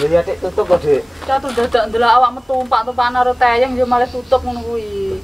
Ya ya dik tutup kok dik. Catu dadak ndelok awakmu tumpak-tumpakan karo teyeng yo malah tutup ngono kuwi.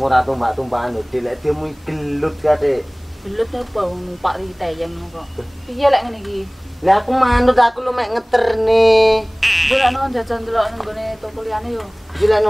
Ora tumbak-tumpakan lho dik lek dimu gelut ka dik. Belut apa numpak ri teyeng ngono kok. Piye lek ngene iki? Lah aku manut aku lu mek ngeterne. Ana jajan ndelok nang gone toko liyane yo. Gila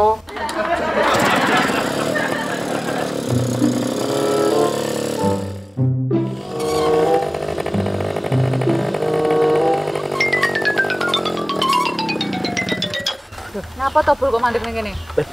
no. Napa to bol kok mandek ning kene? Eh,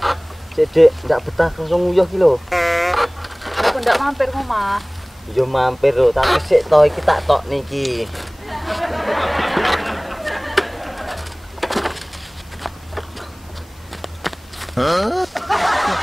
Cek dik ndak betah langsung nguyuh ki lho. Aku ndak mampir ngomah. Yo mampir lho, tapi sik to iki tak tok niki.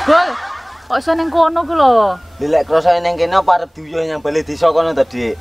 Bol. Kok iso ning kono ku lho? Lek krasa ning kene apa arep diuyuh yang bali desa kono to dik?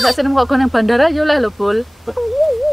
Enggak seneng kok nang bandara yo leh lho bol.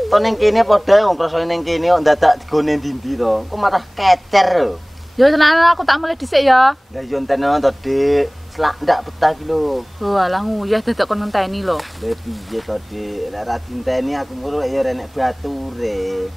To ning kene padha wong krasa ning kene kok dadak digone ndi to. Kok malah kecer. Yo tenan aku tak mulai dhisik ya. Lah yo entene to dik. Selak ndak betah ki lho. Oh alah nguyah dadak kon ngenteni lho. Lah piye to dik? Lek ra dinteni aku ngono ya renek bature.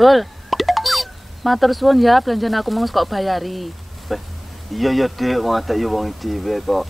Bol. Matur suwun ya belanjaan aku mau kok bayari. Iya ya dik, wong ada ya wong dhewe kok.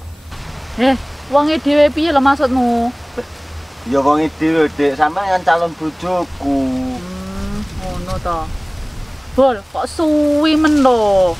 Eh, wonge dhewe piye lho maksudmu? Ya wong dhewe dik, sampean kan calon bojoku. Hmm, ngono to. Bol, kok suwi men lho.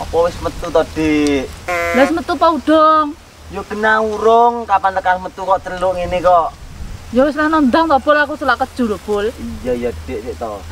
Apa wis metu to dik? Lah wis metu pa udong. Yo kena urung, kapan tekan metu kok teluk ngene kok. Ya wis lah nendang to bol aku selak keju lho bol. Iya ya dik sik to.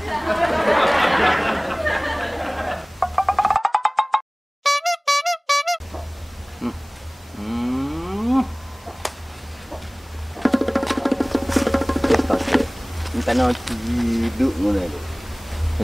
Entene diduk ngono lho.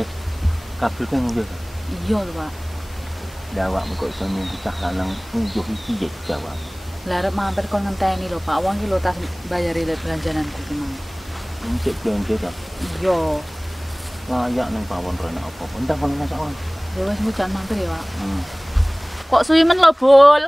Eh, kabel kan ngono. Iya lho, Pak. Awakmu kok iso cah lanang unjuh iki ya jawab. Lah arep mampir kon ngenteni lho, Pak. Wong iki lho tas bayari belanjananku ki mang. Cek belanja ta. Iya. Kayak nang pawon rene apa-apa. Entah kono masak on. Ya wis mujan mampir ya, Pak. Hmm. Kok suwi men lho, Bol?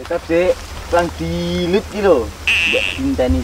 Tetap sih, pelang dilut ki lho. Mbak dinteni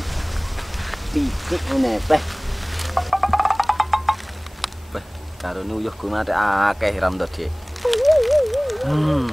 titik ngene peh. Peh, karo uyuh ku mate akeh ram Dik. Hmm.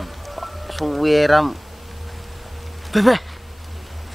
Suwe ram. Bebe.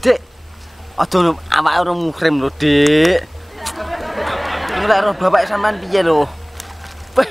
Dik. Aja awake ora muhrim lho, Dik. Ini lek bapak sampean piye lho? Peh.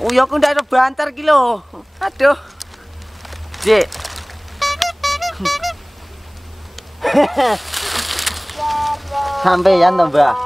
Uyuhku ndak ada banter ki lho. Aduh. Dik. Sampeyan to, Mbah.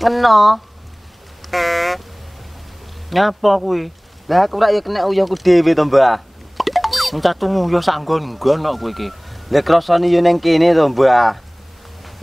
Ngeno. Nyapa kuwi? Lah aku rak ya kena uyahku dhewe to, Mbah. Encatumu ya sanggon nggon kok kowe iki. Lah krasane yo ning kene to, Mbah.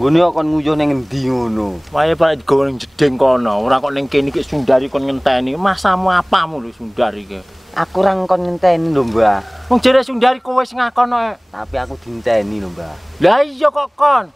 Ngene kok kon nguyuh ning endi ngono? Wae pak digawa ning jeding kono, ora kok ning kene iki Sundari kon ngenteni. Masamu apamu lho Sundari iki? Aku ora kon ngenteni lho, Mbah. Wong jere Sundari kowe sing ngakono. e. Tapi aku dinteni lho, Mbah. Lah iya kok kon.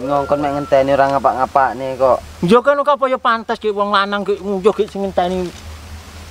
Ngongkon mek ngenteni ora ngapak-ngapakne kok. Ya kan kok apa ya pantes ki wong lanang ki nguyuh ki sing ngenteni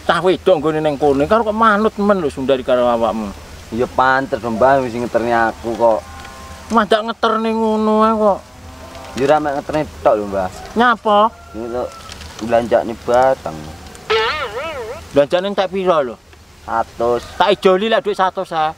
cah wedok nggone ning kono. Karo kok manut men lho Sundari karo awakmu. Ya pantes Mbah wis ngeterne aku kok. Mandak ngeterne ngono ae kok. Ya ora mek ngeterne tok lho, Mbah. Nyapa? Ini lho belanjane batang. Belanjane tak pira lho? 100. Tak ijoli lek dhuwit 100 ae.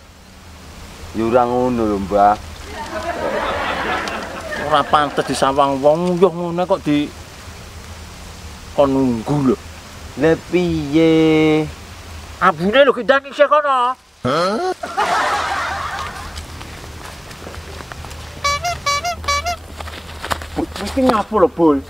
Ya ora ngono lho, Mbah. Ora pantes disawang wong nguyuh ngene kok di kon nunggu lho. Lah piye? Abune lho kindang isih kono. Hah? Iki ngapo lho, Bul?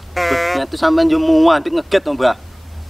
Nyatu sampean yo muat dik ngeget to, Mbah.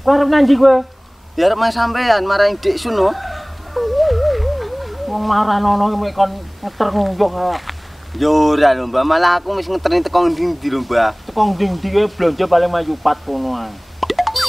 Kowe arep nanji kowe? Ya arep main sampean marahin Dik Suno. Wong maranono mek kon ngeter nguyuh ora lho, Mbah. Malah aku wis ngeterni teko ndi-ndi lho, Mbah. teko ndi-ndi kowe paling maju pat kono ae.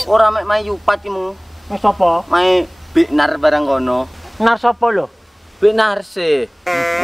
Ora mek mayu pat ki mu. Wis sapa? Biknar barang kono. Nar sapa lho? Biknar sih.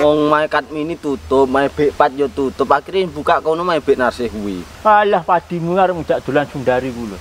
Wong mae kat mini tutup, mae Bik pat yo tutup. Akhirnya buka kono mae Biknar sih kuwi. Alah padimu arep ngejak dolan Sundari ku lho.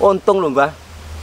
Untung lho, Mbah.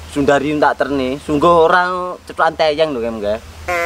Sundari tak terni, sungguh orang cetukan teyang lho kem, Mbah.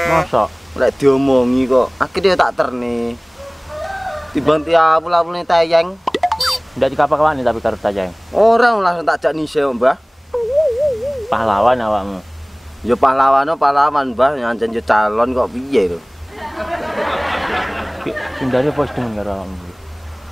Masa? Lek diomongi kok, akhirnya tak terni. Timbang tiap pula-pula tayang. Ndak dikapak-kapakne tapi karo Tayang. Ora langsung tak jak nise, Mbah. Pahlawan awakmu. Ya pahlawan pahlawan, Mbah. Nyancen yo calon kok piye lho. Ki- Sundari apa wis demen karo awakmu?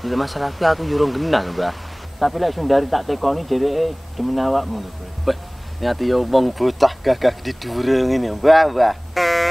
Ini masalah aku yo urung kenal, Mbah. Tapi lek Sundari tak tekoni jereke demen awakmu lho. Bro. Nyati yo wong bocah gagah di dhuwur ngene, Mbah, Mbah.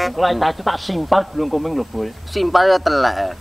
Engko lek tak tak simpal belum komeng lho, Bol. Simpel yo telek. eh.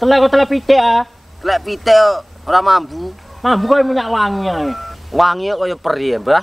Telek kok telek pitik ah. Telek pitik ora mambu. Mambu koyo minyak wangi ae. Wangi kok kaya peri, ya, Mbah.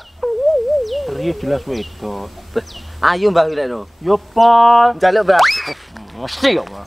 Riye jelas wedok. Ayo, Mbah Wilekno. Yo pol. Njaluk, Mbah. Mesti kok, Bro.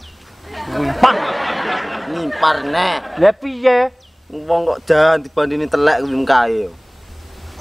Wimpan. Nyimpar nek. Lah piye? Wong kok jan dibandingin telek kuwi mkae.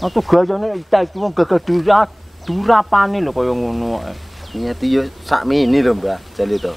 Yo. Aku gayane ita iki wong gagah dura durapane lho kaya ngono ae. Nyati yo sakmene lho, Mbah. Jale to.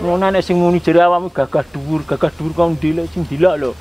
Ngono nek sing muni jere awakmu gagah dhuwur, gagah dhuwur kok ndelok sing dilak lho.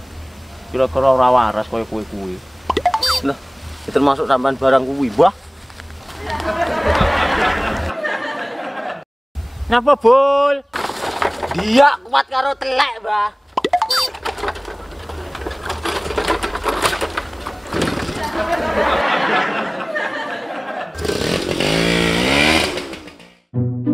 Kira-kira ora waras kaya kowe-kowe. Lah, itu termasuk sampean barang kuwi, Mbah. Napa, Bol? Dia kuat karo telek, Mbah.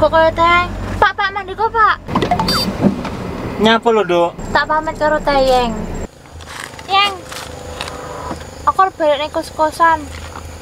Kok kaya teng? Pak, pak, mandi kok, Pak? Nyapa lho, Dok? Tak pamit karo Tayeng. Yang. Aku balik ning kos-kosan.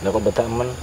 Lah kok bedak men?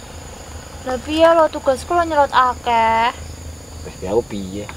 Lah piye lo tugasku lo nyelot akeh. Wis aku piye?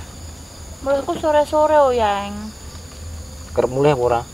Mulaiku sore-sore oh, Yang. Kerep mulai ora?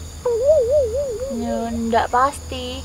Ya, ndak pasti.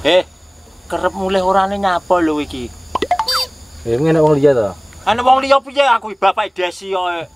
Eh, kerep mulai orane nyapa lho iki. Ya ngene wong liya to. Ana wong liya piye aku bapak Desi kok.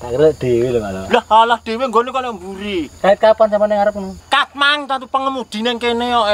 Tak kira dhewe lho malah. Lah alah dhewe nggone kok mburi. Kait kapan sampean ngarep ngono? Katmang tantu pengemudi nang kene kok.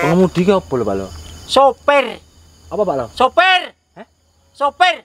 Pengemudi ki opo lho, Pak lo? Sopir, Apa Pak lo? sopir. Hah? Sopir.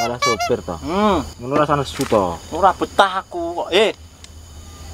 Malah sopir to. Hmm, Ngono rasane susu to. ora betah aku kok. Eh.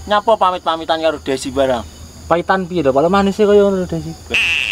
Nyapa pamit-pamitan karo Desi barang? Paitan piye to? Pak lo manis e koyo ngono Desi.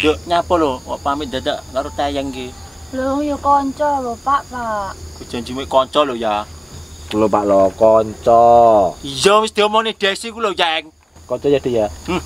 Yuk nyapa lho, pamit dadak karo Tayang ki. Lho, ya kanca lho, Pak, Pak. Janji mek kanca lho ya. Kulo Pak lo kanca. Iya wis diomongne Desi ku lho, Yang. Kanca jadi ya. Hmm.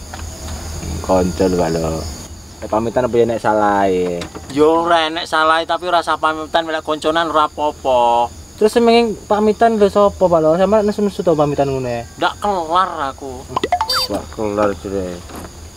Kanca lho Pak lo. Eh, pamitan apa ya nek salah e. Yo ora enek salah tapi ora usah pamitan melek konconan ora apa-apa. Terus semenging pamitan lho sapa Pak lo? Sampe nesu-nesu to pamitan ngono e. Ndak kelar aku. Wah, kelar jere.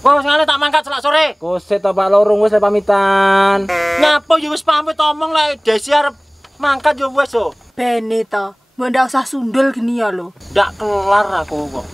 Wah, wis ngale tak mangkat selak sore. Koset to Pak lo urung wis pamitan. Nyapa yo wis pamit omong lek Desi arep mangkat yo wis oh. Bene to. Mbok ndak usah sundul geni ya lho. Ndak kelar aku kok.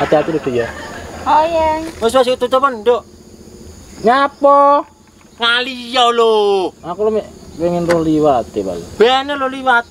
Hati-hati lho ya. Oh, Yang. Wis wis tutupan nduk. Nyapo? Ngali yo lho. Aku lo pengen ro liwat e Pak lo. Bene lho liwat.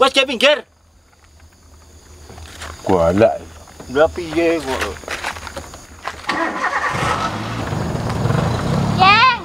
Wis ke pinggir. Galak. Lah piye kok. Yang.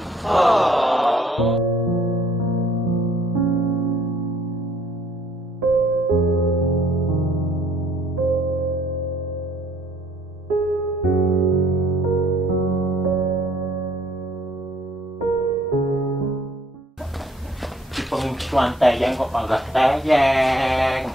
Di pengungsian tayang kok panggah tayang.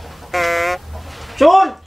Sun. Yo.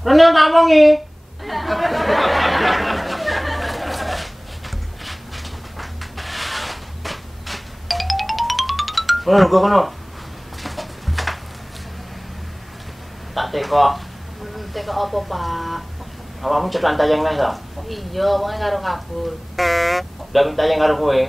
Renang tak mongi. Kono gua kono. Tak teko. Hmm, teko apa, Pak? Awakmu cetan tayang nek to? Iya, wonge karo kabul. Ndak minta tayang karo kowe.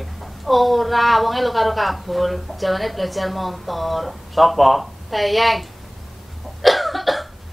Ora, wonge lo karo kabul. Jawane belajar motor. Sopo? Tayeng.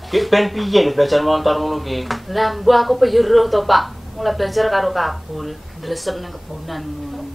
Ki ben piye belajar motor ngono ki? Lah, mbah aku penyuruh to, Pak. Mulai belajar karo kabul, ndresep ning kebunan ngono.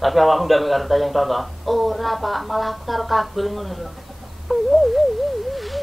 Tapi awakmu ndak karo tayang to to? Ora, Pak, malah aku karo kabul ngono lho.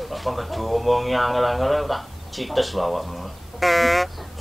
Kok kok diomongi angel-angel tak cites lho awakmu.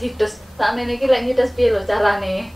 Titus, tak mene iki lek nyites piye lho carane?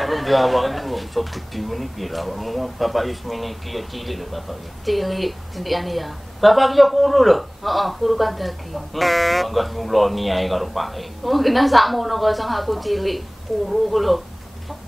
Karo dia awak iki kok iso gede piye lah awakmu bapak Yusmini iki ya cilik lho bapak iki. cilik cintikane ya Bapak iki ya kuru lho. heeh kurukan daging Hmm, Anggah nyuloni ae karo pake. oh genah sakmono kok sang aku cilik kuru ku lho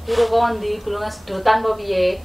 kuru kok ndi gulungan sedotan apa piye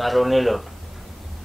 karone lho.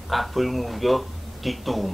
Kabulmu yo ditunggu.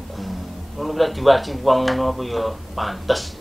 Ngono kuwi diwaji wong ngono apa ya pantes.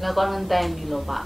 lah kok ngenteni lho Pak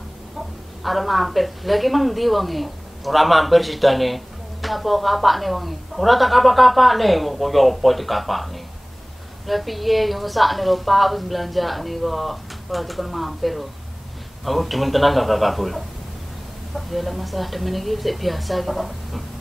arep mampir lha iki mang ndi wonge Ora mampir sidane. napa kapakne wonge Ora tak kapak-kapakne, kaya apa dikapakne. lah piye yo ngesakne lho Pak wis belanjane kok ora dikon mampir lho Aku demen tenan gak kabul. ya lah masalah demen iki wis biasa gitu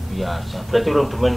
Biasa. Berarti urung demen.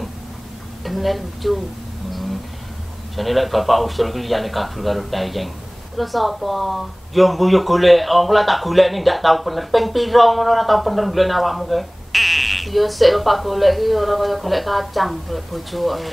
demen lucu Hmm. Jane lek bapak usul ki liyane kabul karo Dayeng. Terus apa Yo mbu yo golek, aku lah tak golek nih ndak tau bener. Ping pira ngono ora tau bener golek awakmu kae. yo sik lho Pak golek iki ora kaya golek kacang golek bojo ae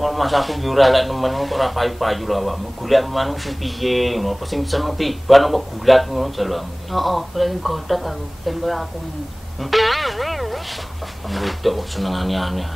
Wong mas aku yo ora lek nemen kok ora payu-payu lho awakmu. Golek manung sing piye ngono, apa sing seneng tiban apa gulat ngono jalo awakmu. heeh golek sing godhot aku ben kaya aku ini Wong wedok kok senengane aneh.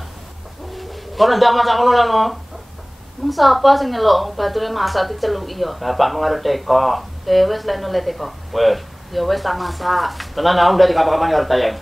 Kok ndak masak ngono lah no. Mung sapa sing nyeluk bature masak diceluki ya? Bapakmu karo teko. Eh wis lek nolete kok. Wes, Ya wis tak masak. tenan aku ndak dikapak-kapan karo Dayeng.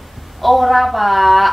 Ora, Pak.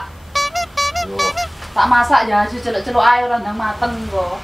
Yo. Tak masak ya, celuk-celuk ae ora ndang mateng kok.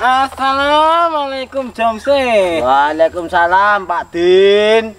Assalamualaikum Jomse. Waalaikumsalam Pak Din.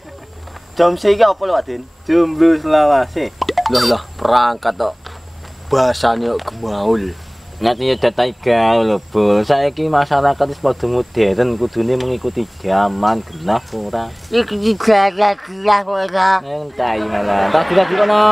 Jam iki apa lho Pak Din? Jomblo selawase. Loh loh perangkat tok. Bahasane kok gemaul. Nanti ya data gaul lho, Bul. Saiki masyarakat wis padha modern, kudune mengikuti zaman genah ora. Iki jaga dia ora. Entai malah. Tak dira dikono.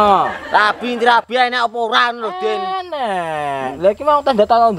Rabi rabi enak apa ora lho Din. Enak. Lah iki mau tanda tangan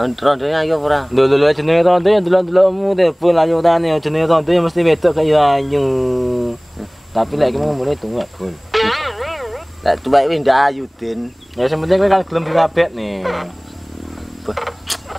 Androndenya ayo ora. Lho lho jenenge rondo ya delok-delokmu te, Bul ayu tane jenenge rondo ya mesti wedok kaya ayu. Tapi lek iki mau mulai tunggak, Bul. Lek tuwek wis ndak ayu Din. Ya yang penting kowe kan gelem dirabek nih.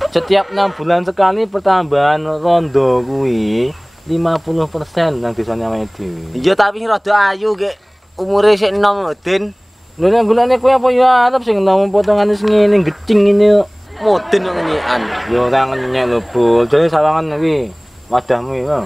Setiap enam bulan sekali pertambahan rondo kuwi 50% nang desane awake dhewe. Iya tapi rada ayu gek umure sik enom lho Din. Lho nek gulane kowe apa ya arep sing enom potongane sing ngene gecing ngene. Mudin kok nyenyikan. Ya ora ngenyek lho, Bul. Jane sawangan kuwi wadahmu iki lho.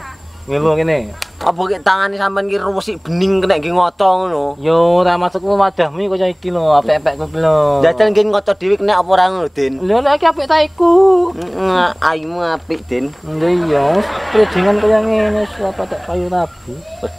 Ngilu kene. Apa gek tangane sampean ki rusik bening kena nggih ngoco ngono. Yo ora masuk ku wadahmu iki kaya iki lho, apik-apik kuwi lho. Jajal nggih ngoco dhewe kena apa ora ngono Din. Lho lek iki apik ta iku. Heeh, ayumu apik Din. Lho iya, predingan kaya ngene apa tak kayu rabi.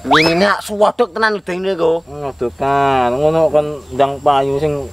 Ini nak suwaduk tenan lho Din niku. Aduh kan, ngono kan ndang payu sing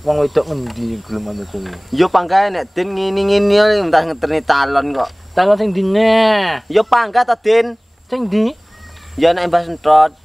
wong wedok ngendi gelem anu kuwi. Yo pangkae nek Din ngene-ngene yo entah ngeterni calon kok. Tangan sing dine. Yo pangkat to Din. Sing di Ya nek mbah sentrot.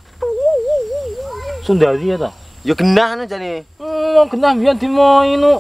Sundari ya ta? Yo genah anu jane. Hmm, genah biyen dimoi nu.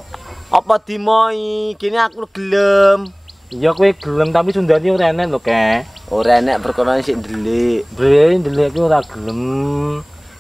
Apa dimoi? Gini aku gelem. Ya kowe gelem tapi Sundari ora enek lho, Kek. Ora enek perkara sik ndelik. Bre, ndelik ki ora gelem.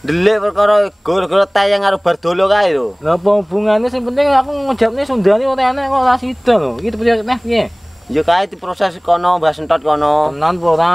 Ndelik perkara gara-gara tayang karo Bardolo kae lho. Lah apa hubungane sing penting aku ngejawabne Sundari ora enek kok ora sida lho. Iki piye neh piye? Ya kae diproses kono mbah sentot kono. Tenan apa ora?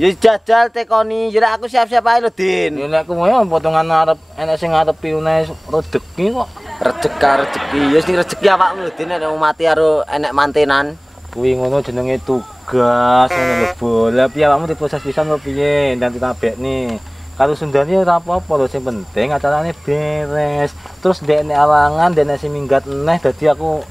Ya jajal tekoni, ya aku siap-siap ae lho Din. Ya nek kowe potongan arep enek sing ngarepi uneh rezeki kok. Rezeki rezeki, ya sing rezeki awakmu lho Din nek mati karo enek mantenan. kuwi ngono jenenge tugas ngono lho bola piye awakmu diproses pisan kok piye dan ditabekne Sundani ora apa-apa lho sing penting acarane beres. Terus dekne alangan dekne sing minggat neh dadi aku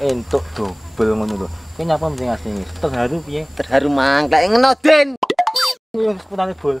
entuk dobel ngono lho. Kuwi nyapa mesti ngasih terharu piye? Terharu mangklek ngono kuwi seputane bol.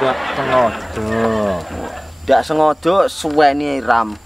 Ndak sengaja. Ndak sengaja suweni ram.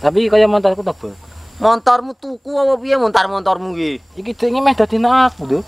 tapi kaya montarku to bol Montormu tuku apa piye? Montar-montormu ki? iki dene meh dadi aku lho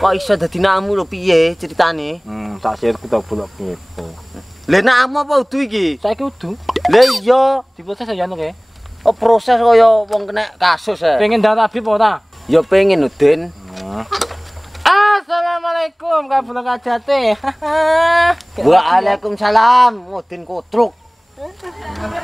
Kok iso dadi namu lho piye ceritane? hmm tak sirku to bolak gitu Lah namu apa udu iki? saiki udu Lah iya, diproses anu kae oh, proses kaya wong kena kasus e. pengen darah Habib ora Ya pengen Udin. Assalamualaikum kabul kajate. Waalaikumsalam, Udin kotruk.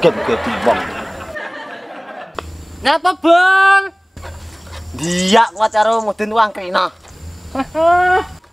Get-get wong. Ngapa, Bang? Dia kuat karo Udin wang krina. ¡Ahhh!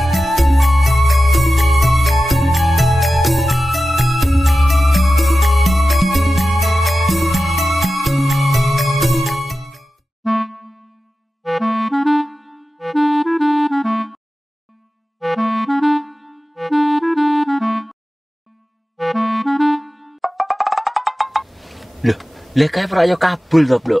Lah kae ora yo kabul to, Blok.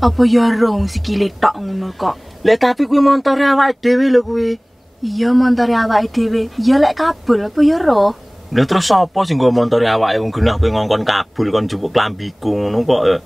Apa ya rong sikile tok ngono kok. Lah tapi kuwi montore awake dhewe lho kuwi. Iya montore awake dhewe. Ya lek kabul apa ya roh? Lah terus sapa sing nggo montore awake wong genah kowe ngongkon kabul kon jupuk klambiku ngono kok. ya?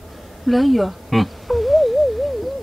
Lah iya.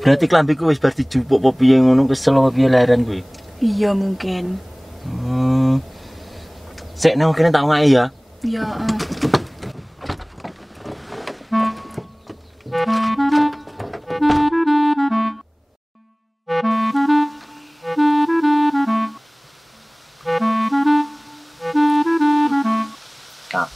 Berarti klambiku wis bar dijupuk apa piye ngono kesel apa piye leren kuwi. Iya mungkin. Hmm. Sik nang kene tak ngake ya. Ya eh.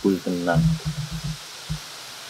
Kabul tenan.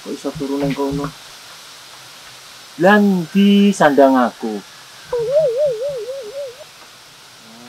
Kok iso turu ning kono? Lan di sandang aku.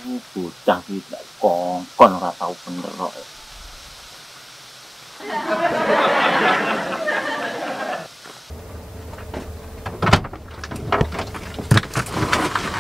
Oh, bocah iki tak kongkon ora tau bener kok.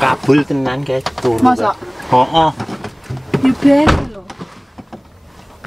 Kabul tenan guys turu. Masa? Heeh. Ya ben lho.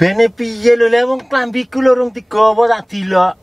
Bene piye lho lek wong klambiku lho rung digawa tak dilok.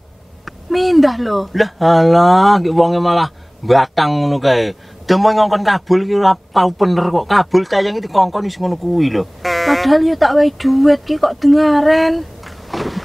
Mindah lho. Lah alah, wonge malah batang ngono kae. Demo ngongkon kabul ki ora tau bener kok. Kabul tayang iki dikongkon wis ngono kuwi lho. Padahal ya tak wae duit ki kok dengaren.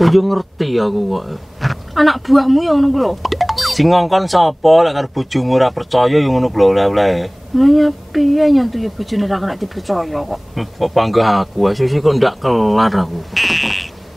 Oh yo ngerti aku kok. Anak buahmu ya ngono ku lho. Sing ngongkon sapa lek karo bojomu ora percaya yo ngono lho oleh-oleh. Nanya piye nyantu ya bojone ra kena dipercaya kok. Hmm, kok panggah aku, susi kok ndak kelar aku.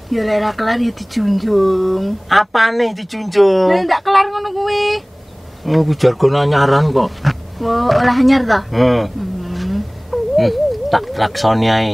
Ya lek ra kelar ya dijunjung. Apane Lah dijunjung? ndak kelar ngono kuwi. Oh, ku jargon anyaran kok. Wah, olah anyar ta? Hmm, Hmm. hmm, tak laksoni ae.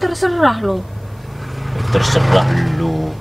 Terserah lho. Terserah lu.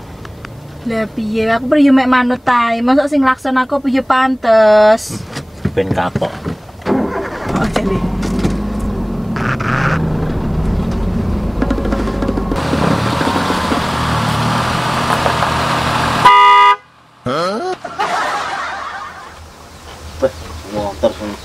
Lah piye aku yo mek manut tae. Masa sing laksana aku piye pantes. Ben kapok. Sing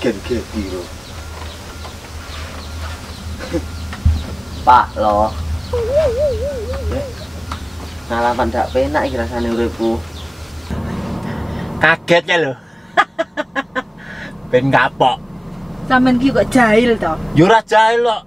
gen-gedi lho. Pak lo. Eh, Ngalaman dak penak ben kapok. Sampeyan ki kok jahil to? Yo ora jahil kok.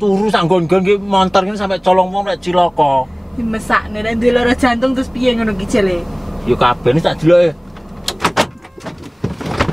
Turu sanggon-gon ki montor kene sampe colong wong lek cilaka. Dimesakne nek duwe lara jantung terus piye ngono ki jele? Yo kabeh tak deloke.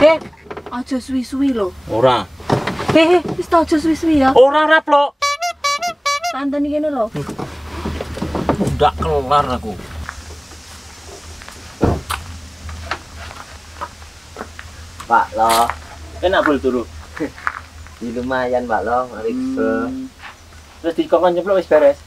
Eh, aja suwi-suwi lho. Ora. Eh, eh, wis ta aja suwi-suwi ya. Ora rap lo. Tanteni kene lho. Ndak kelar aku. Pak lo. Enak bol turu. Di lumayan Pak lo, mari ke. Terus dikongkon nyeplok wis beres.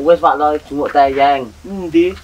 Wes Pak lo jumuk tayang. Endi?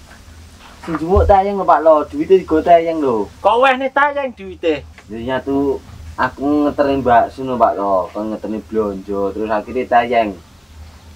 Sing jumuk tayang lho Pak lo, duwite digo tayang lho. Weh nih tayang duwite. Jadinya tuh aku ngeterin Mbak Suno Pak lo, kan ngeterin blonjo, terus akhirnya tayang.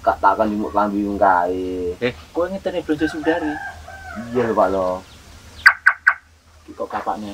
Kak takkan jumuk lambi kae. Eh, kowe ngeteni blonjo sundari. Iya lho Pak lo. Kok kapaknya.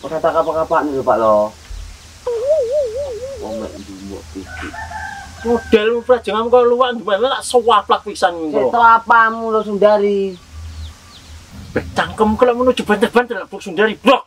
Kok kata kapak-kapak nih lho Pak lo. Omek jumuk pipi. Model prajangan kok luwak gimana tak sewaplak pisan engko. Itu apamu lo Sundari? Beh, cangkem kalau menuju banter-banter Buk Sundari blok.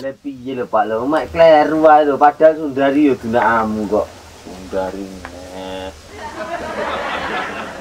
Lah piye lho Pak lo, mek kleru ae lho padahal Sundari yo dunakamu kok. Sundari nek.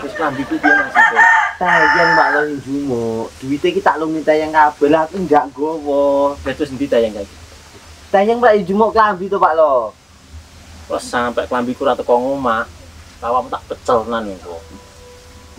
Terus klambiku dia masih kok. Tayang Pak lo sing jumuk. Duite iki tak lungi tayang kabeh lah aku ndak gowo. Lah terus endi tayang kae? Tayang Pak jumuk klambi to Pak lo. Pas sampai klambiku ra teko ngomah, awakmu tak pecel nan engko.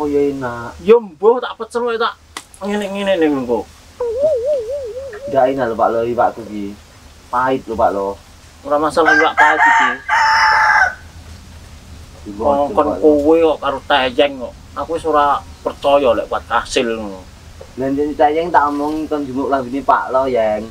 Oh ya enak. Yo mbuh tak pecel wae tak ngene-ngene ning engko. Ndak enak lho Pak lo iwakku iki. Pahit lho Pak lo. Ora masalah iwak pahit iki. Kongkon kowe kok karo tayang kok. Aku wis ora percaya lek kuat hasil ngono. Jadi tayang tak omongi kon jumuk lambine Pak lo yang.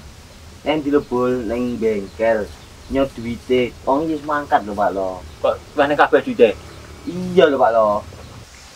Yang dilebul ning bengkel. Nyot duite. Wong iki wis mangkat lho Pak lo. Kok wene kabeh duite. Iya lho Pak lo.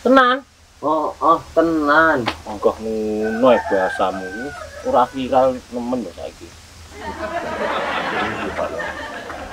Tenan. Oh, oh, tenan. Anggoh ngono bahasamu. Ora viral nemen lho saiki.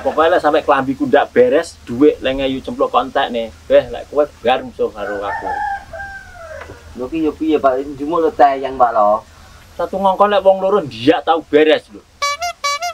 Pokoknya lah sampai kelambiku ndak beres, duit lek ngayu cemplok kontak nih. Beh, lek kowe bar musuh karo aku. Lho ki yo piye Pak lo tayang Pak lo. Satu ngongkon lek wong loro dia tahu beres lho.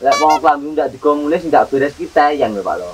Lek wong klambi ndak digomulis ndak beres kita yang lho Pak lo.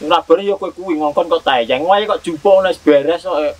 Ngabari yo kowe kuwi ngongkon kok tayang wae kok jumpo wis beres kok. eh.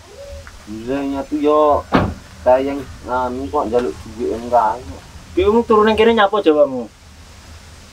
Bilangnya tuh yo tayang ngami kok jaluk duit enggak. Ki umum turun ning kene nyapa jawamu?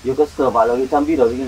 Yo kesel Pak lo iki sambil lho iki.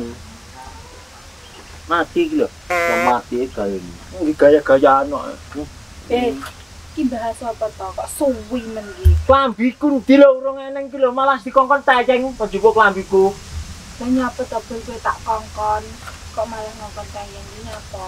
Mati iki lho. Yang mati kali ini. Gaya-gayaan kok. Eh, iki bahas apa to kok suwi men iki. Klambiku ndi lho urung eneng ki lho malah dikongkon tayang kok jumpo klambiku. Lah nyapa to bel kowe tak kongkon. Kok malah ngongkon tayang iki nyapa?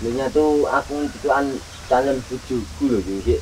Lenya tuh aku ngituan calon bujuku lho iki.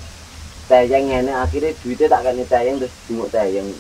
Tayang ngene akhirnya duitnya tak kene tayang terus jumuk tayang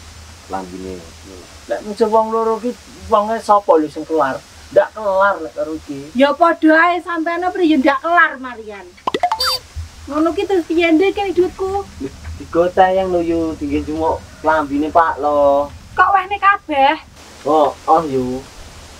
lambine. Lek musuh wong loro ki wonge sapa lho sing kelar? Ndak kelar lek karo iki. Ya padha ae sampean apa ya ndak kelar Marian. Ngono ki terus piye ndek kene duitku? Tiga tayang lho yu tinggi jumuk lambine Pak lo. Kok wehne kabeh? Oh, oh yu.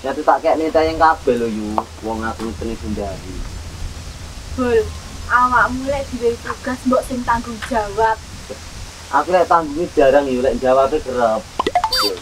Satu tak kayak nih tayang kabel lo yu. Wong aku tenis sundari. Bul, awakmu lek diwe tugas mbok sing tanggung jawab. Aku lek tanggungnya jarang yu, lek jawabnya kerap.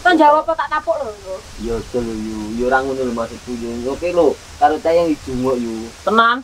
Kan jawab apa tak tapuk lho. Yo tuh yu, yu orang ngono lho maksudku yu. Oke lo, karo tayang dijumuk yu. Tenan,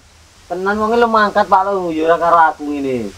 Tenan wong lo mangkat Pak lo, yu ora karo aku ngene.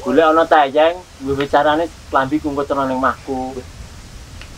golek ana tayang, gue bicarane klambiku engko terus ning mahku.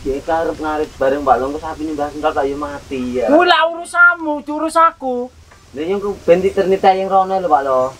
Dia karep ngarep bareng Pak lo, kok sapi nih bahas entar tak yo mati ya. Kuwi lah urusanmu, urus aku. Lah yang ku ben diterni tayang rono lho Pak lo.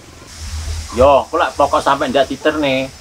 Yo, kok lek pokok sampe ndak diterne.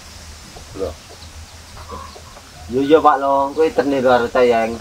Yo yo Pak lo, kowe terni karo tayang.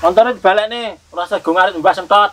Montore dibalekne, ora sego ngarit mbah sentot.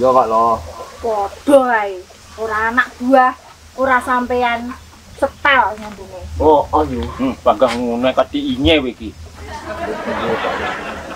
Yo Pak lo. Padha ae. Ora anak buah, ora sampean setel nyambunge. Oh, oh yu. Hmm, bangga ngono kok diinye kowe iki.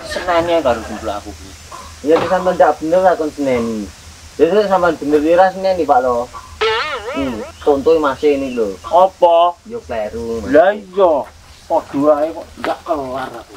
Senene karo kumpul aku ki. Ya itu sampean ndak bener lah kon seneni. Jadi sampean bener ora seneni Pak lo. Hmm, contoh masih ini lho. Apa? Yo kleru. Lah iya, padha ae kok ndak kelar aku.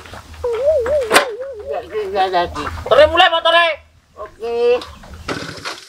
Tore mulai motore. Oke.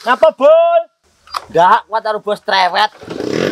Ngapa, Bol? Ndak kuat karo bos trewet.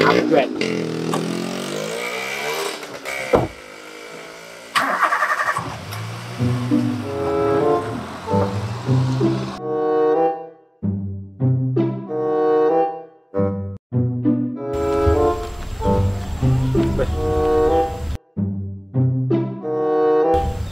Aku ben.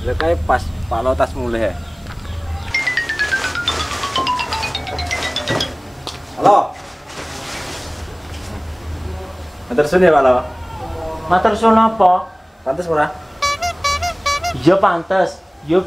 Lah kae pas Pak Lo tas mulai Halo. Matur suwun ya Pak Lo. Matur suwun apa? Pantes ora? Iya pantes. Yo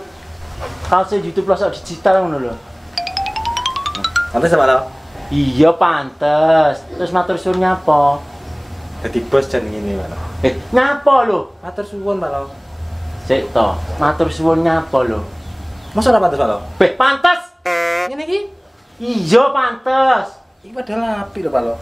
kaos YouTube plus digital ngono lho. Pantes ya Pak Lo. Iya pantes. Terus matur suwun nyapa? Dadi bos jan ngene Pak Lo. Eh, nyapa lho? Matur suwun Pak Lo. Sik to, matur suwun nyapa lho? Masa ora pantes Pak Lo? Beh, pantes. Ngene iki. Iya pantes. Iki padahal api lho Pak Lo.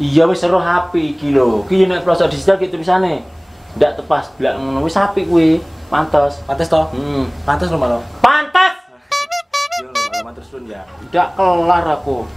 Iya wis seru HP iki lho. Ki nek pelosok digital ki tulisane. Ndak tepas blak ngono wis apik kuwi. Pantes. Pantes to? Hmm. Pantes lho Pak Lo. Pantes. sun ya. Ndak kelar aku.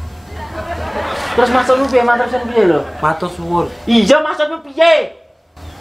Terus maksudmu piye matur suwun piye lho? Matur suwun. Iya maksudmu piye?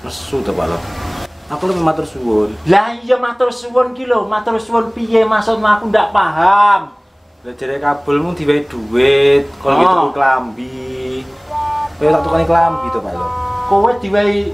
Nesu to Pak lo. Aku lebih matur suwun. Lah iya matur suwun ki lho, matur suwun piye maksudmu aku ndak paham. Lah jare kabelmu diwehi duit, Oh. gitu tuku klambi. Kowe tak tukani klambi to Pak lo. Kowe diwehi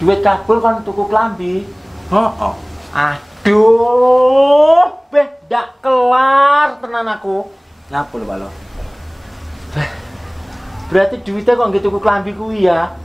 duit kabul kon tuku klambi. Heeh. Aduh, beh ndak kelar tenan aku. Nyapa lho Pak lo? Berarti duitnya kok nggih tuku klambi kuwi ya?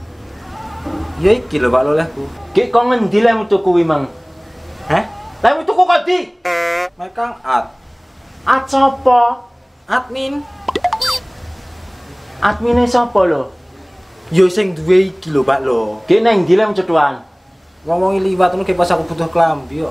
Ya iki lho Pak lo lehku. Ki kok ngendi lemu tuku kuwi, Mang? Heh? Lemu tuku kok di? Mekang at Sapa? admin. Admine sapa lho? Yo sing duwe iki lho Pak lo. Ki neng ndi lemu cetuan? Ngomongi liwat ngono ki pas aku butuh klambi yo.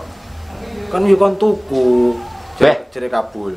Kan yo kon tuku. Jere jere kabul.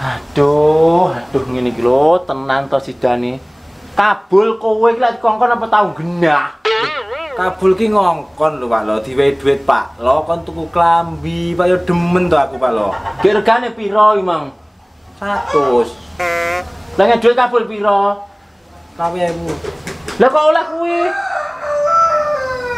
Aduh, aduh ngene iki lho, tenan to sidane. Kabul kowe iki lek kongkon apa tau genah? Kabul ki ngongkon lho Pak lo, diwehi duit Pak lo kon tuku klambi, Pak yo demen to aku Pak lo. Ki regane piro iki, Mang? 100. Lah duit kabul piro? Kawe ewu. Lah kok oleh kuwi?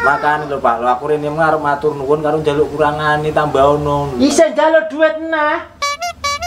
Makane lho Pak lo, aku rene ngarep matur nuwun karo njaluk kurangane tambah ono. Isih njaluk duit nah.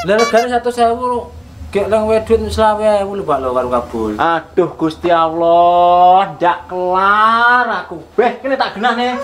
Lah regane 100.000 lho. Gek leng duit 20.000 lho Pak lo karo kabul. Aduh Gusti Allah, ndak kelar aku. Beh, kene tak genah nih.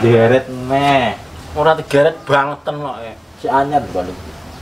Geret meh. Ora digeret bangeten kok. eh. Si anyar lo.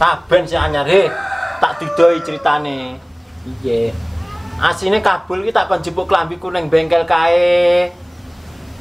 Kaben si anyar he. Tak didoi ceritane. Iya. Asine kabul ki tak kon jupuk klambiku ning bengkel kae.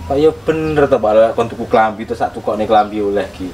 Kok yo bener to Pak kon tuku klambi terus sak tukokne klambi oleh ki.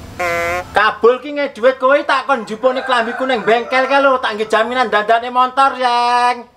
Kabul ki nge duit kowe tak kon jupuk ning klambiku ning bengkel kae lho, tak nggih jaminan dandane motor, Yang.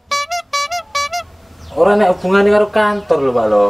Ora nek hubungane karo kantor lho Pak lo.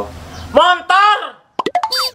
Motor!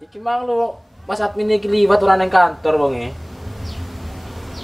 Iki mang lho, Mas admin iki liwat ora nang kantor wonge.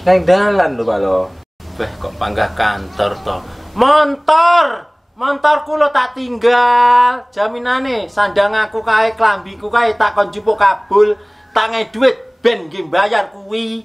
Nang dalan lho Pak lo. Beh, kok panggah kantor to? Motor! Montorku lo tak tinggal. Jaminane sandang aku kae, klambiku kae tak kon jupuk kabul, tak duit ben nggih bayar kuwi.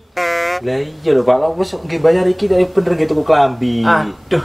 Lah iya lho Pak lo wis nggih bayar iki tapi bener gitu tuku klambi. Aduh,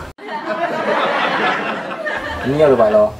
Ini lho Pak lo.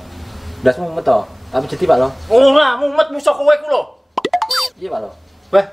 Ndas mumet to. Tapi jadi Pak lo. ora mumet musuh kowe ku lho. Iya Pak lo. Beh.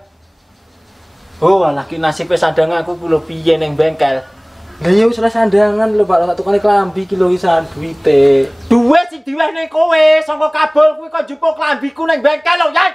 Oh, alah ki nasibe sandang aku ku lho piye ning bengkel. Lah ya wis sandangan lho Pak lo tak tukane klambi iki lho isan duwite. Duwe sing diwehne kowe saka kabul kuwi kok jupuk klambiku ning bengkel lho, Yan.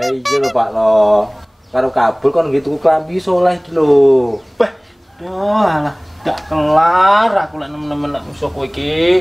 Lah iya lho Pak lo. Karo kabul kon nggih tuku klambi soleh iki lho. Beh, duh alah gak kelar aku lek nemen-nemen lek musuh kowe iki.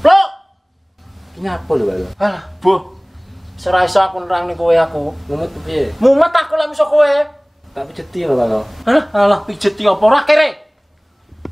Plok. Iki nyapa lho Pak lo. Alah, boh. Serai iso aku nerangne kowe aku. Mumet piye? Mumet aku lek musuh kowe. Tak pijeti lho Pak lo. Alah, alah pijeti apa ora kere?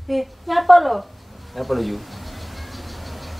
Eh, nyapa lo? Nyapa lho yu?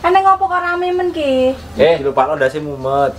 Ane ngopo kok rame men ki? Eh. Pak lo ndase mumet.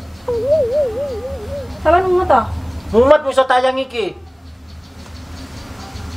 Sampeyan ngono to? Mumet musuh tayang iki.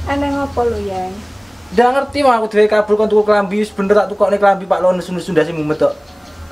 Ane ngopo lo, Yang? Ndak ngerti mah aku dhewe kabul kon tuku klambi wis bener tak tukokne klambi Pak lo nesu-nesu ndase mumet tok.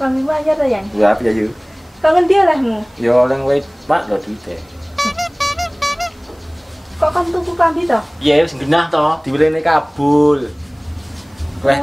Iku aja to, Yang? Ya piye yu? Kang ngendi olehmu? Ya oleh wae Pak lo duwite. Kok kan tuku kambi to? Piye wis genah to? Diwilene kabul. Weh,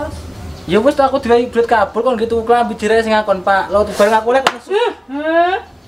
ya wis tuh aku diwehi duit kabul kon gitu klambi jere sing ngakon Pak. Lo bareng aku lek nesu.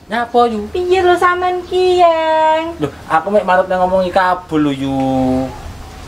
Nyapa yu? Piye lo sampean ki, Yang? Loh, aku mek marut nang ngomongi kabul lho yu.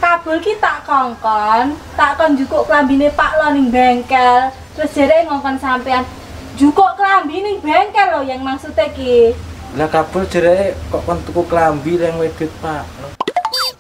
Kabul ki tak kongkon, tak kon jukuk klambine Pak lo ning bengkel. Terus jere ngongkon sampean jukuk klambi ning bengkel lo yang maksudnya ki. Lah kabul jere kok kon tuku klambi yang wedit Pak.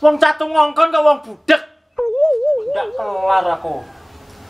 Wong catu ngongkon kok wong budek. Ndak kelar aku.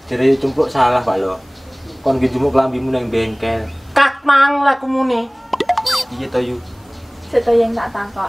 Jere cumpluk salah Pak lo. Kon nggih jumuk klambimu nang bengkel. Katmang lah kumune. Iya to yu. Seto yang tak takok.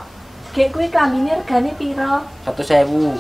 Gek kuwi klambine regane piro? Satu sewu.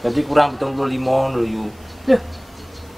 Berarti kurang betul puluh lima lho yu.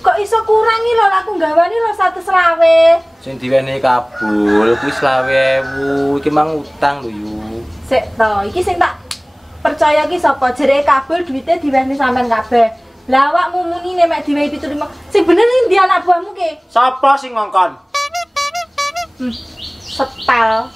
Kok iso kurangi lo aku gawani lo satu selawe. Sing diwenehi kabul kuwi selawe ewu. Iki mang utang lho yu. Sik to, iki sing tak percaya ki sapa jere kabel duitnya diwehne sampean kabeh. Lah awakmu muni nek diwehi 75. Sing bener iki ndi anak buahmu ki? Sapa sing ngongkon? Setel.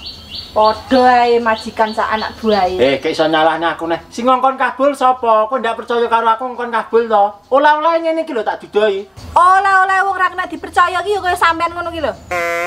Podo ae majikan sak anak buahe. Eh, kayak iso nyalahnya aku nih. Si ngongkon kabul sapa? Kok ndak percaya karo aku ngongkon kabul to? Olah-olah ngene iki lho tak dudoi. Oleh-oleh wong ra kena dipercaya ki yo kaya sampean ngono ki lho.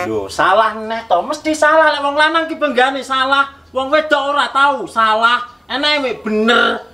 Lho, salah neh to. Mesti salah lek wong lanang ki benggane salah. Wong wedok ora tahu salah. Enake bener.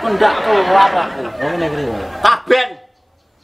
Kok ndak keluar aku. Ngene iki. lho. Taben.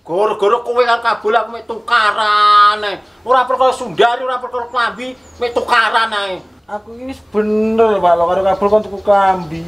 Goro-goro kowe karo kabul aku mek tukaran ae. Ora perkara sundari, ora perkara klambi, mek tukaran ae. Aku ini bener Pak lo karo kabel kon tuku klambi.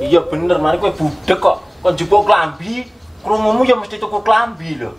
Iya bener, mari kowe budek kok. Kon njupuk klambi, krungumu ya mesti tuku klambi lho.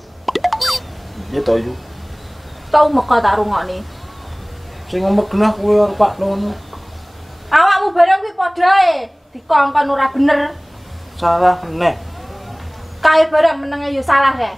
Iya to yu. Tau meka tak rungokne. Sing megenah kuwi karo Pak Nono. Awakmu bareng kuwi padha ae dikongkon ora bener. Salah neh. Kae bareng menenge yo salah rek.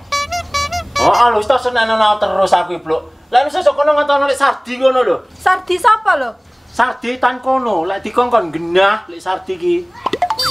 Oh, lho wis tak senenono terus aku blok. Lah wis sesuk kono ngotono lek sardi ngono lho. Sardi sapa lho? Sardi tan kono, lek dikongkon genah lek sardi ki.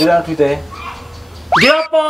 Bilang duite. Dia apa?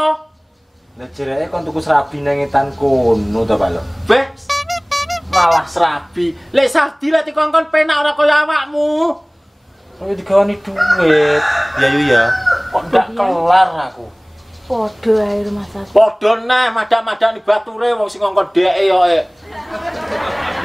Lah jereke kon tuku serabi nang etan kono to Pak lo. Beh. Malah serabi. Lek sardi lek dikongkon penak ora kaya awakmu. Kowe digawani duit. Ya yu ya. Kok ndak kelar aku. Podo ae rumah sakit. Padha neh madak-madak ni bature wong sing ngongkon dheke yo e.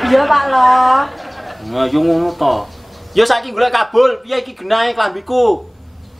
Iya Pak lo. Nah, yo ngono to. Yo saiki golek kabul, piye iki genahe klambiku?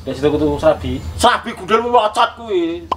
Ya situ tuku serabi. Serabi gundul locot kuwi.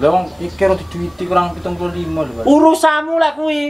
Lah wong iki ora diduiti kurang 75 lho Pak. Urusanmu lek kuwi.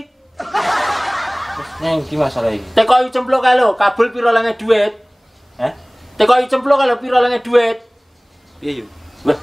Terus nyang iki masalah iki. Tekoki cempluk kae lho, kabul piro lenge duit? Cempluk kae lho piro lenge duit? Piye yu? Wah,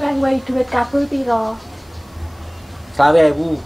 Lah wae duit kabul piro? Selawe ibu.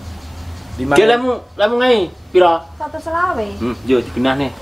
Lima. Ge lemu, lemu ngai piro? Satu selawe. Hmm, yo digenah nih.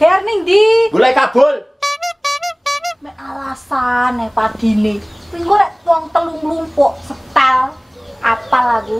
Her ning ndi? Golek kabul. Mek alasan e padine. Kuwi golek wong telung lumpuk setel. Apal aku.